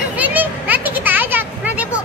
ini nanti kita ajak. Nanti bu.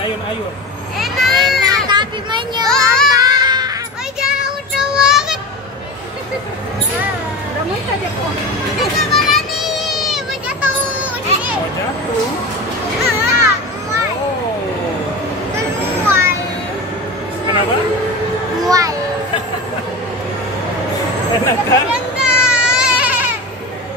ayun-ayun. Enak, Enak tapi menyebalkan. Oh, jauh banget. Saja kok.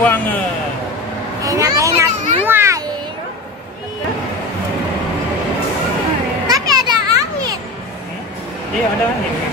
banget. Enak-enak semua. Ya. Tapi ada angin. Hmm? Iya ada angin.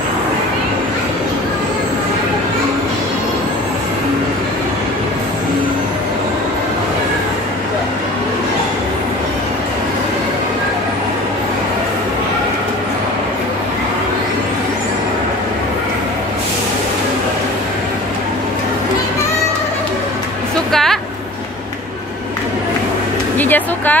Nggak suka.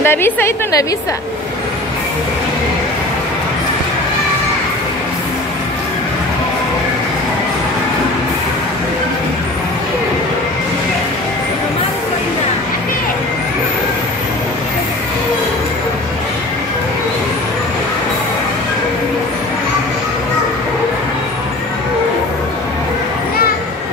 Nggak bisa itu nggak bisa.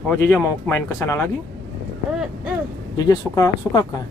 Oh, Jija mau main ke sana lagi? Jija suka suka kah?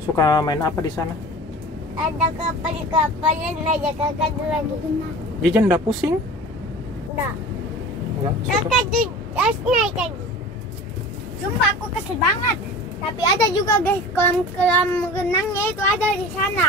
Suka main apa di sana? Ada kapal-kapal yang aja kakak lagi. Jija ndak pusing? Enggak, suka. Kakak tuh harus naik lagi. Sumpah aku kesel banget. Tapi ada juga guys kolam-kolam renangnya itu ada di sana.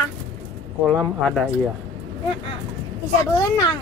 Kolam ada iya. Bisa berenang.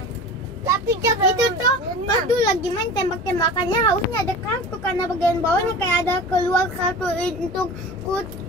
Tapi coba itu tuh waktu lagi main tembak-tembakannya harusnya ada kartu karena bagian bawahnya kayak ada keluar kartu untuk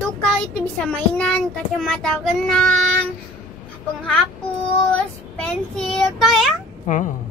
tukar itu bisa mainan, kacamata renang, penghapus, pensil, toh ya? Mm-mm.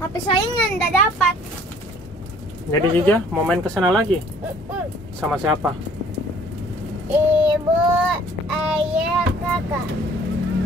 Tapi sayangnya nggak dapat. Jadi Jija mau main ke sana lagi? Sama siapa? Ibu, ayah, kakak.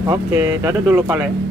Oke, dadah dulu Pale.